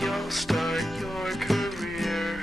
you'll start your career.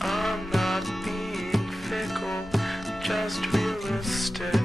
I'm not being fickle, just realistic.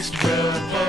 please, brother.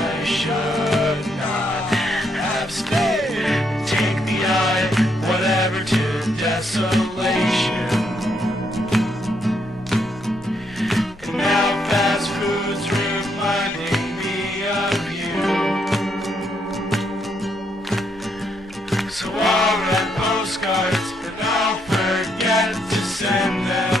names who are on postcards and I'll forget to send them.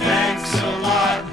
Thanks a lot,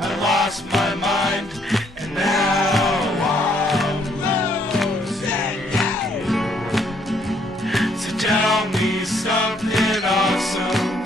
I lost my mind and now I'm losing you. So tell me something awesome,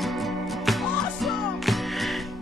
awesome.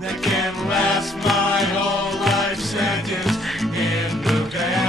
that can last my whole life sentence in the past.